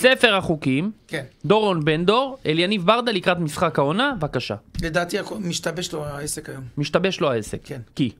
ספר החוקים, כן. דורון בן דור, אליניב ברדה לקראת משחק העונה, בבקשה. לדעתי משתבש לו העסק היום. משתבש לו העסק. כן. כי?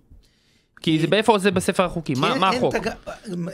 כי זה באיפה זה בספר החוקים? מה מה החוק? תג-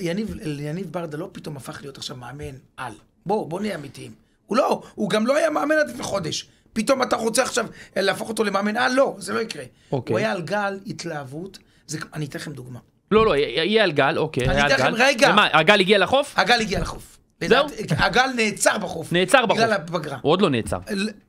יניב, יניב ברדה לא פתאום הפך להיות עכשיו מאמן על. בוא, בוא נהיה אמיתיים. הוא לא, הוא גם לא היה מאמן עד לפני חודש. פתאום אתה רוצה עכשיו להפוך אותו למאמן על? לא, זה לא יקרה. אוקיי. הוא היה על גל התלהבות. זה, אני אתן לכם דוגמה. לא, לא, יהיה על גל, אוקיי, אני אתן לכם. רגע. ומה, הגל הגיע לחוף? הגל הגיע לחוף. זהו? הגל נעצר בחוף. נעצר בחוף. בגלל הפגרה. הוא עוד לא נעצר.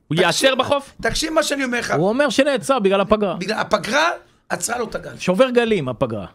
הוא ייעצר בחוף? תקשיב מה שאני אומר לך. הוא אומר שנעצר בגלל הפגרה. בגלל הפגרה עצרה לו את הגל. שובר גלים, הפגרה.